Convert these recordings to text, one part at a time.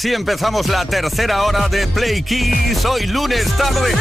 Así empezamos la tercera hora de Play Kiss. Hoy lunes tarde.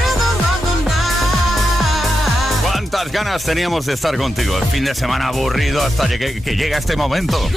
¿Cuántas ganas teníamos de estar contigo? El fin de semana aburrido hasta que, llega este momento.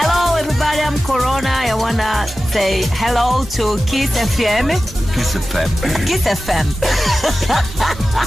Hello, everybody. I'm Corona. I wanna say hello to Kiss FM. Kiss FM. Kiss FM.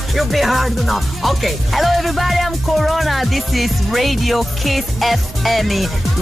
You'll be hard enough. Okay. Hello, everybody. I'm Corona. This is Radio Kiss FM.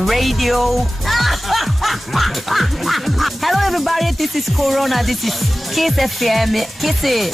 Radio. Hello, everybody. This is Corona. This is Kiss FM. Kiss it.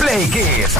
Play Kiss.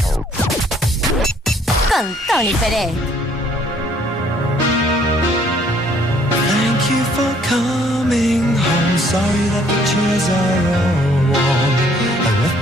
Con Tony Pérez. Thank you for coming home. Sorry that the chairs are all warm. I left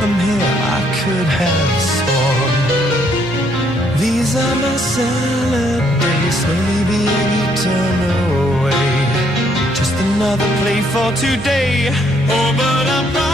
them here, I could have sworn. These are my salad days, slowly being eaten away. Just another play for today. Oh, but I'm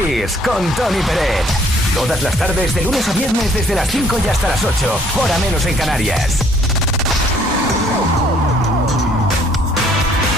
Con Tony Pérez. Todas las tardes, de lunes a viernes, desde las 5 y hasta las 8. Hora menos en Canarias.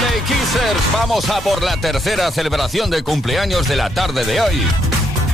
Play Kissers, vamos a por la tercera celebración de cumpleaños de la tarde de hoy.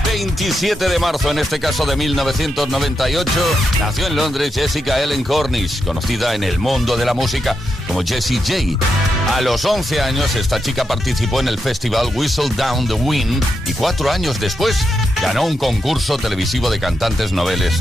27 de marzo, en este caso de 1998, nació en Londres Jessica Ellen Cornish, conocida en el mundo de la música como Jessie J. A los 11 años, esta chica participó en el festival Whistle Down the Wind y cuatro años después ganó un concurso televisivo de cantantes noveles.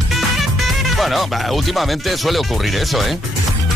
Bueno, últimamente suele ocurrir eso, ¿eh?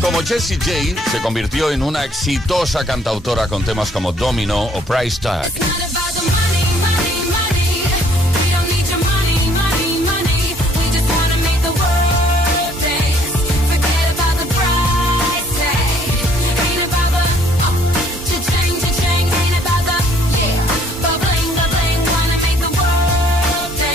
Como Jessie J se convirtió en una exitosa cantautora con temas como Domino o Price Tag.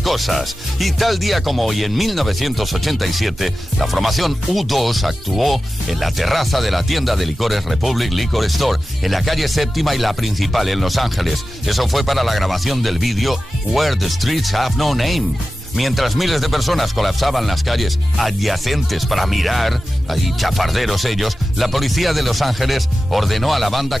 Cosas. Y tal día como hoy, en 1987, la formación U2 actuó en la terraza de la tienda de licores Republic Liquor Store, en la calle séptima y la principal, en Los Ángeles. Eso fue para la grabación del vídeo Where the Streets Have No Name. Mientras miles de personas colapsaban las calles adyacentes para mirar, allí chafarderos ellos, la policía de Los Ángeles ordenó a la banda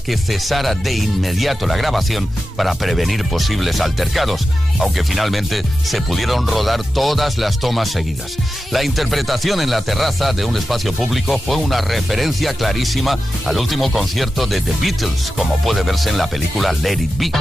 que cesara de inmediato la grabación para prevenir posibles altercados, aunque finalmente se pudieron rodar todas las tomas seguidas. La interpretación en la terraza de un espacio público fue una referencia clarísima al último concierto de The Beatles, como puede verse en la película Let It Be.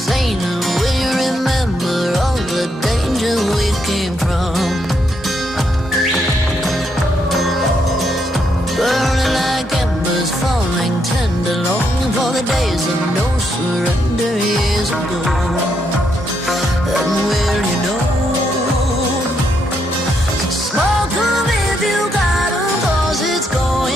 saying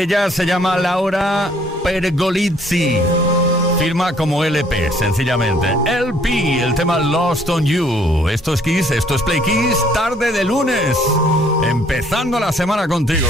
Ella se llama Laura Pergolizzi. Firma como LP, sencillamente. LP, el tema Lost on You. Esto es Kiss, esto es Play Kiss, tarde de lunes. Empezando la semana contigo.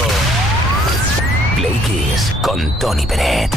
Play Kiss con Tony Peret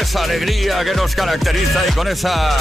esa alegría que nos caracteriza y con esa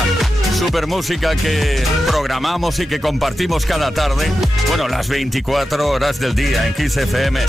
super música que programamos y que compartimos cada tarde, bueno, las 24 horas del día en 15 FM.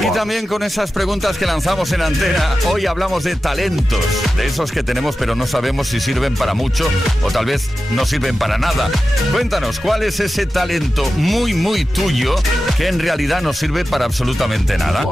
Y también con esas preguntas que lanzamos en antena, hoy hablamos de talentos, de esos que tenemos pero no sabemos si sirven para mucho o tal vez no sirven para nada. Cuéntanos, ¿cuál es ese talento muy, muy tuyo que en realidad no sirve para absolutamente nada?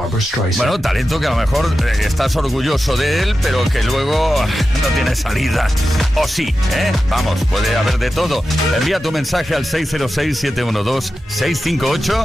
Bueno, talento que a lo mejor eh, estás orgulloso de él, pero que luego no tiene salida. O sí, ¿eh? Vamos, puede haber de todo. Envía tu mensaje al 606-712-658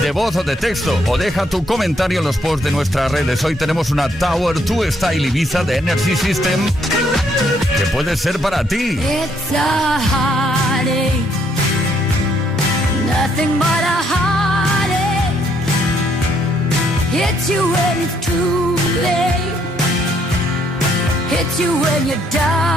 de voz o de texto o deja tu comentario en los posts de nuestras redes. Hoy tenemos una Tower 2 Style Ibiza de Energy System que puede ser para ti. It's a nothing but a heartache. Hits you when it's too late, hits you when you're down.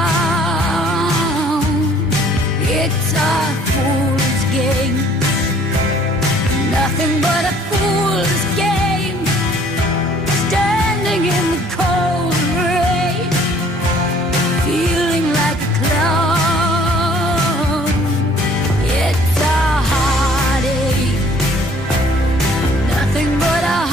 It's a fool's game, nothing but a fool's game. In the cold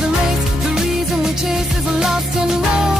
the race? The reason we chase is a lost in romance.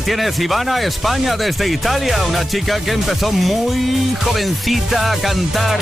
La tienes, Ivana, España, desde Italia. Una chica que empezó muy jovencita a cantar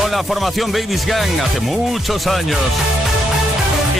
con la formación Babies Gang hace muchos años.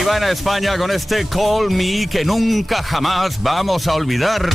Ivana, España, con este Call Me que nunca jamás vamos a olvidar.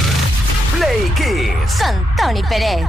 Play Kiss. Con Tony Pérez.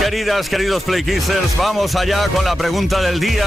Queridas, queridos Play Kissers, vamos allá con la pregunta del día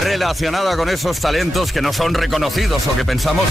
relacionada con esos talentos que no son reconocidos o que pensamos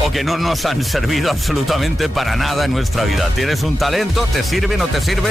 o que no nos han servido absolutamente para nada en nuestra vida. ¿Tienes un talento? ¿Te sirve? ¿No te sirve?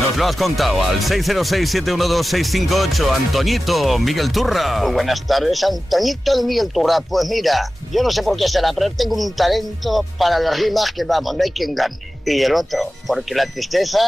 Nos lo has contado al 606-712-658. Antoñito, Miguel Turra. Muy buenas tardes, Antoñito de Miguel Turra. Pues mira, yo no sé por qué será, pero tengo un talento para las rimas que vamos, no hay quien gane. Y el otro, porque la tristeza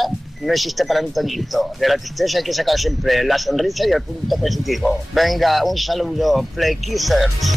no existe para Antoñito. De la tristeza hay que sacar siempre la sonrisa y el punto positivo. Venga, un saludo, Play Kissers.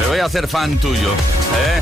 Me voy a hacer fan tuyo. ¿eh?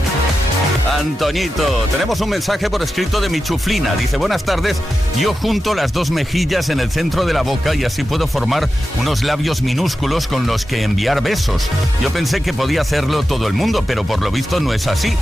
Antoñito, tenemos un mensaje por escrito de mi chuflina. Dice, buenas tardes, yo junto las dos mejillas en el centro de la boca y así puedo formar unos labios minúsculos con los que enviar besos. Yo pensé que podía hacerlo todo el mundo, pero por lo visto no es así.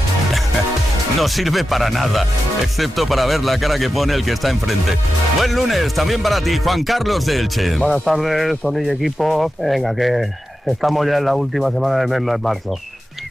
no sirve para nada, excepto para ver la cara que pone el que está enfrente. Buen lunes, también para ti, Juan Carlos de Elche. Buenas tardes, Tony y equipo. Venga, que estamos ya en la última semana del mes de marzo.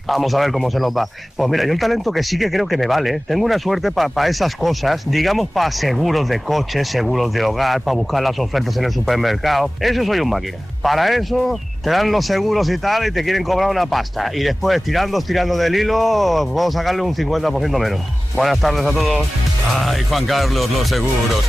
Vamos a ver cómo se nos va. Pues mira, yo el talento que sí que creo que me vale. Tengo una suerte para esas cosas, digamos para seguros de coches, seguros de hogar, para buscar las ofertas en el supermercado. Eso soy un máquina. Para eso te dan los seguros y tal y te quieren cobrar una pasta. Y después, tirando, tirando del hilo, puedo sacarle un 50% menos. Buenas tardes a todos. Ay, Juan Carlos, los seguros.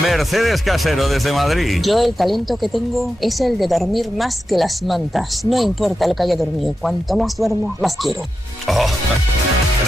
Mercedes Casero desde Madrid. Yo el talento que tengo es el de dormir más que las mantas. No importa lo que haya dormido, cuanto más duermo, más quiero. Oh,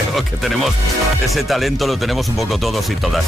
creo que tenemos ese talento, lo tenemos un poco todos y todas.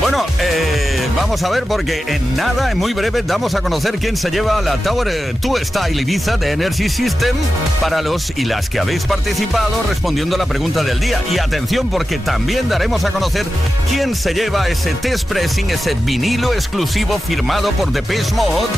Bueno, eh, vamos a ver porque en nada, en muy breve, damos a conocer quién se lleva la Tower eh, Two Style Ibiza de Energy System para los y las que habéis participado respondiendo a la pregunta del día. Y atención porque también daremos a conocer quién se lleva ese test pressing, ese vinilo exclusivo firmado por The Mode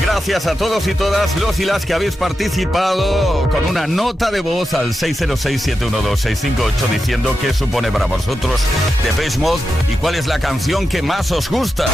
Gracias a todos y todas los y las que habéis participado con una nota de voz al 606-712-658 diciendo qué supone para vosotros Depeche Mode y cuál es la canción que más os gusta.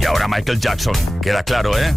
Y ahora Michael Jackson, queda claro, ¿eh?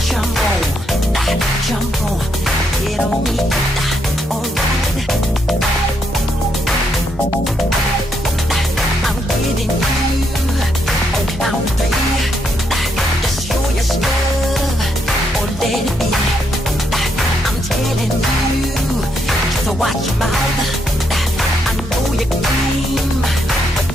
Jump on, jump on, get on me.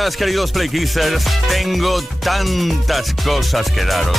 Queridos Playkissers, tengo tantas cosas que daros.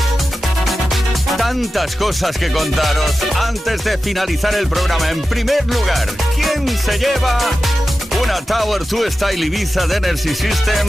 Tantas cosas que contaros antes de finalizar el programa. En primer lugar, ¿quién se lleva una Tower 2 Style Ibiza de Energy System?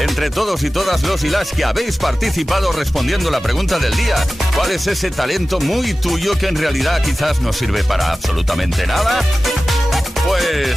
Entre todos y todas los y las que habéis participado respondiendo la pregunta del día. ¿Cuál es ese talento muy tuyo que en realidad quizás no sirve para absolutamente nada? Pues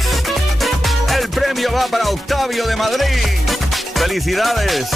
el premio va para Octavio de Madrid. ¡Felicidades!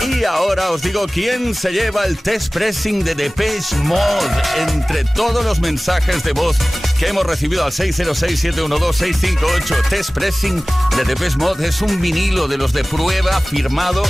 Y ahora os digo quién se lleva el test pressing de Depeche Mode entre todos los mensajes de voz que hemos recibido al 606-712-658. Test pressing de Depeche Mode es un vinilo de los de prueba firmado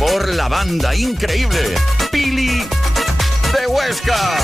por la banda. Increíble. Pili de Huesca.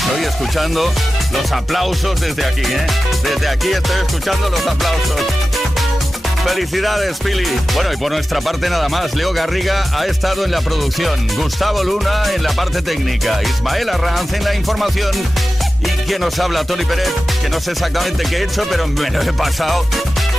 Estoy escuchando los aplausos desde aquí, ¿eh? Desde aquí estoy escuchando los aplausos. Felicidades, Pili. Bueno, y por nuestra parte nada más. Leo Garriga ha estado en la producción, Gustavo Luna en la parte técnica, Ismael Arranz en la información y quien nos habla, Tony Pérez, que no sé exactamente qué he hecho, pero me lo he pasado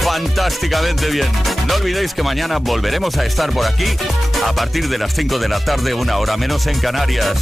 fantásticamente bien. No olvidéis que mañana volveremos a estar por aquí a partir de las 5 de la tarde, una hora menos en Canarias.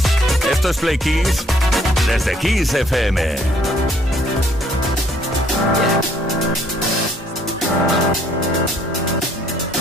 Esto es Play Kiss desde Kiss FM.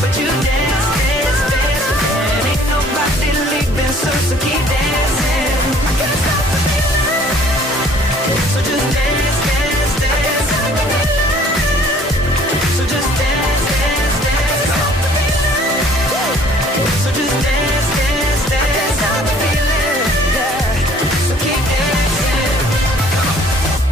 But you dance,